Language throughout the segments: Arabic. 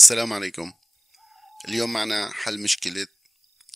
السلام عليكم. اليوم معنا حل مشكلة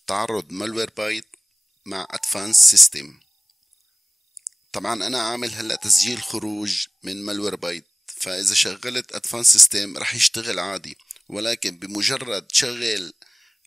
تعارض Malwarebytes مع Advanced System طبعا أنا عامل هلأ تسجيل خروج من Malwarebytes فإذا شغلت Advanced System رح يشتغل عادي ولكن بمجرد شغل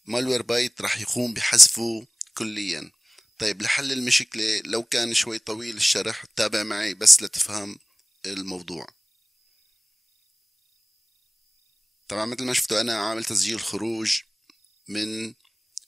Malwarebytes رح يقوم بحذفه كليا. طيب لحل المشكلة لو كان شوي طويل الشرح تابع معي بس لتفهم الموضوع. طبعا مثل ما شفتوا أنا عامل تسجيل خروج من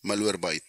Malwarebytes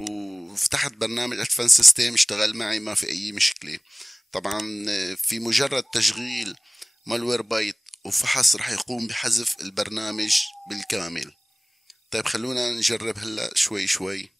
وفتحت برنامج Advanced System اشتغل معي ما في أي مشكلة. طبعا في مجرد تشغيل Malwarebytes وفحص رح يقوم بحذف البرنامج بالكامل. طيب خلونا نجرب هلأ شوي شوي.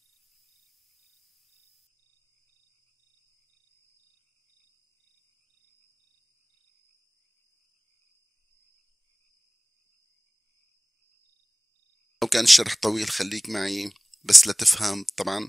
كان الشرح طويل خليك معي بس لتفهم. طبعا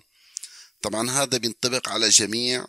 طبعا هذا بينطبق على جميع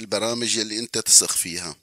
البرامج يلي أنت تثق فيها.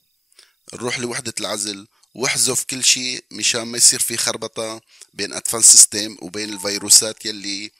نروح لوحدة العزل واحذف كل شيء مشان ما يصير في خربطة بين Advanced System وبين الفيروسات يلي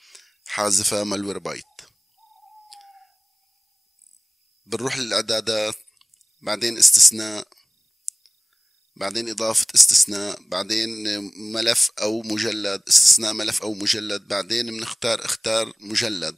حاذفة Malwarebytes بنروح للأعدادات بعدين استثناء. بعدين إضافة استثناء بعدين ملف أو مجلد استثناء ملف أو مجلد بعدين بنختار اختار مجلد.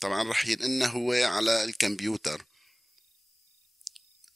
طبعا رح ينقلنا هو على الكمبيوتر.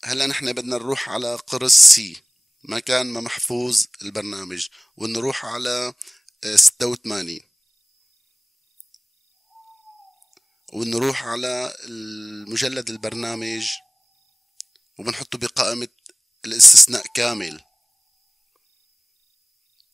هلأ نحن بدنا نروح على قرص سي مكان ما محفوظ البرنامج ونروح على ستة وثمانين ونروح على المجلد البرنامج. وبنحطه بقائمة الاستثناء كامل.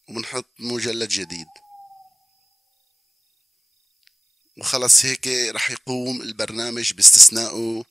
وبنحط مجلد جديد. وخلص هيك رح يقوم البرنامج باستثنائه.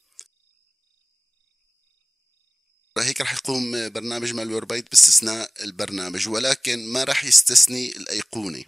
هيك رح يقوم برنامج مالوير بايت باستثناء البرنامج ولكن ما رح يستثني الأيقونة.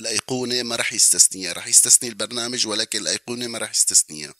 الأيقونة ما رح يستثنيها رح يستثني البرنامج ولكن الأيقونة ما رح يستثنيها.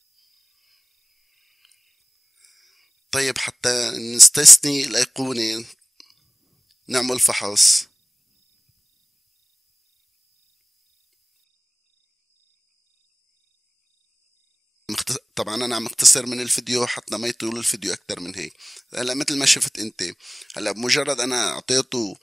طيب حتى نستثني الأيقونة. نعمل فحص. طبعا أنا عم اختصر من الفيديو حتى ما يطول الفيديو أكثر من هيك. هلأ مثل ما شفت أنت هلأ بمجرد أنا أعطيته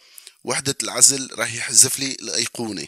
وحدة العزل راح يحذف لي الأيقونة.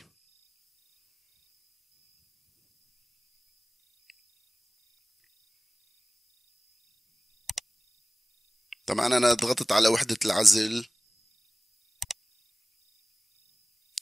طبعا أنا ضغطت على وحدة العزل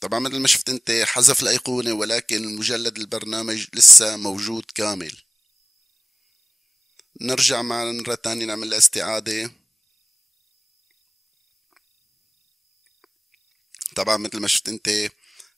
طبعا مثل ما شفت أنت حذف الأيقونة ولكن مجلد البرنامج لسه موجود كامل. نرجع مرة تانية نعمل استعادة. طبعا مثل ما شفت أنت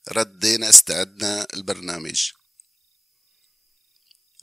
ردينا استعدنا البرنامج.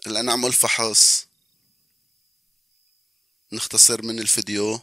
هلا نعمل فحص. نختصر من الفيديو.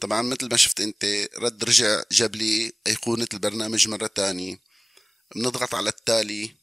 طبعا مثل ما شفت أنت رد رجع جاب لي أيقونة البرنامج مرة تانية. بنضغط على التالي.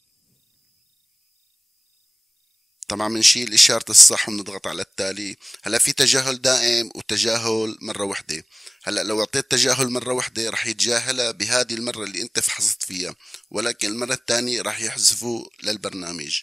طبعا بنشيل إشارة الصح ونضغط على التالي. هلأ في تجاهل دائم وتجاهل مرة واحدة هلأ لو أعطيت تجاهل مرة واحدة رح يتجاهلها بهذه المرة اللي أنت فحصت فيها ولكن المرة الثانية رح يحذفه للبرنامج.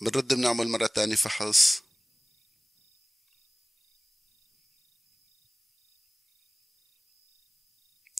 بنرد بنعمل مرة تانية فحص.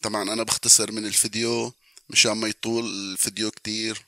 طبعا أنا بختصر من الفيديو مشان ما يطول الفيديو كتير.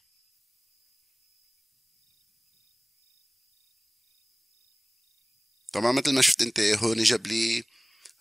طبعا مثل ما شفت أنت هون جاب لي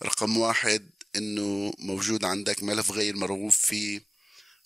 رقم واحد إنه موجود عندك ملف غير مرغوب فيه.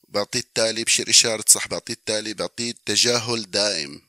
بعطيه التالي بشير إشارة صح بعطيه التالي بعطيه تجاهل دائم.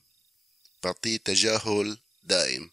بعطيه تجاهل دائم.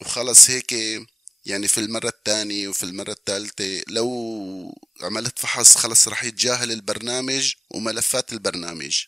وخلص هيك يعني في المرة الثانية وفي المرة الثالثة لو عملت فحص خلص رح يتجاهل البرنامج وملفات البرنامج.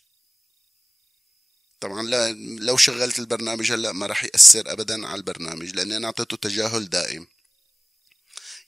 طبعا لا لو شغلت البرنامج هلأ ما راح يأثر ابدا على البرنامج لأني أنا أعطيته تجاهل دائم.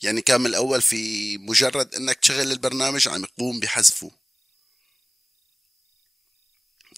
يعني كان من الأول في مجرد إنك تشغل البرنامج عم يقوم بحذفه.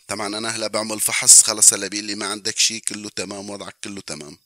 طبعا أنا هلا بعمل فحص خلص هلا بيقول لي ما عندك شيء كله تمام وضعك كله تمام.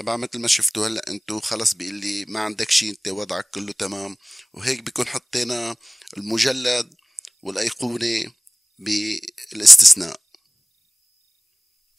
طبعا مثل ما شفتوا هلأ انتو خلص بيقول لي ما عندك شيء انت وضعك كله تمام. وهيك بيكون حطينا المجلد والأيقونة بالاستثناء.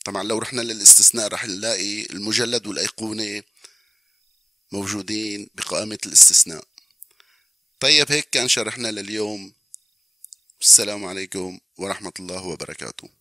طبعا لو رحنا للاستثناء رح نلاقي المجلد والأيقونة موجودين بقائمة الاستثناء. طيب هيك كان شرحنا لليوم. السلام عليكم ورحمة الله وبركاته.